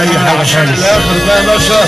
اي حاجة خالص الآخر بقى يا باشا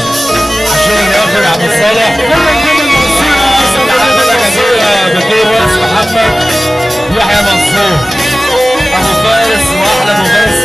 عشان الآخر يا عم صالح بدور راس محمد يحيى منصور. ابو واحلى في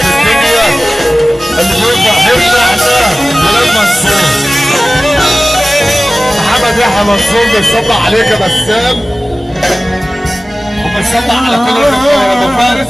الدنيا اللي منصور محمد يحيى منصور بيصبح عليك يا بسام. وبيصبح على كل أبو فارس.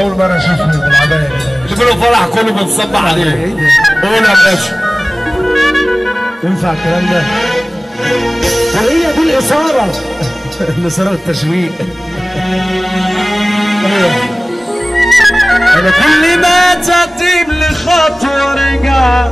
أول مرة اشوفه بالعبايه اللي بيقولوا فرح كله بنصبح عليه. قول يا باشا ينفع الكلام ده؟ وهي دي الاثاره الاثاره والتشويق أنا كل ما تطيب لخطوه رجع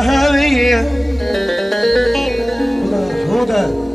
هريه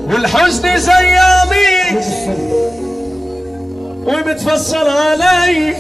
والحزن زي قميص ومتفصل عليا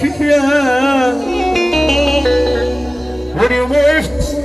واليوم وقفت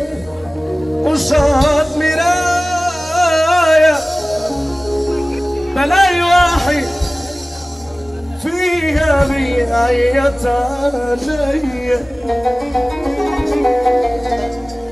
قصاد مراية بلاقي واحد فيها بيعيط عليا.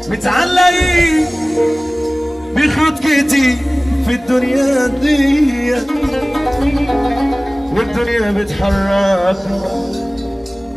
متعلقين بخيوط كتير في الدنيا دي. والدنيا بتحرك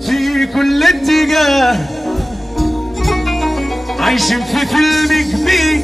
في كل اتجاه. عايشين في فيلم كبير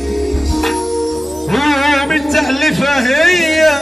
هو متألفة هي.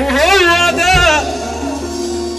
وهو ده.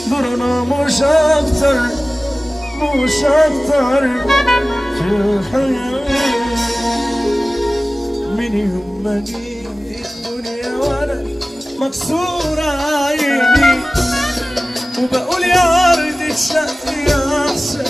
دورنا مش أكتر مش أكتر في الحياة. من يوم ما جيت الدنيا وأنا مكسورة. أرض الشق أحسن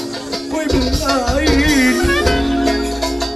وبالعين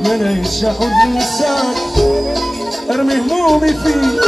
ما ليش أعود لسان أرمي همومي فيه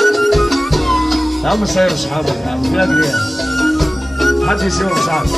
يا عم سير اصحابك يا عم بلاد ليه حد يسير اصحابك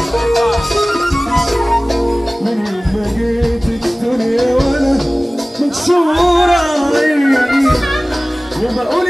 من يوم ما جيت الدنيا وأنا مكسورة عيني وبقول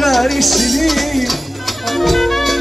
كاري سنين.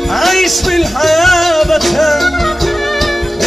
عايش في الحياة بتهان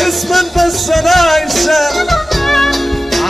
اسما بس أنا انسان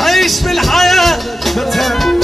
عايش في بتهان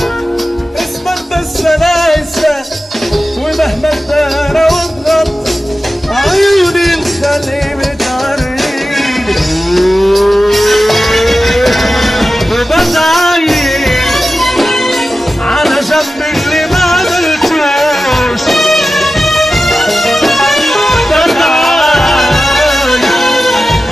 اسما بس أنا انسان ومهما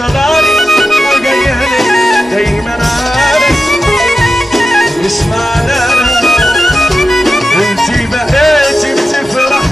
مستقصداني وجايلي دايما عارف. اسمع أنا انتي بقيتي بتفرح.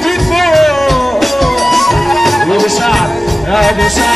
بتفوق أبو سعد يا أبو سعد.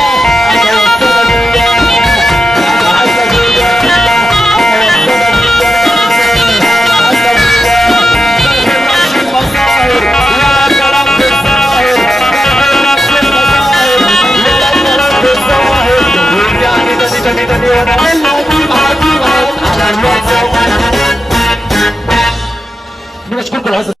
desculpa.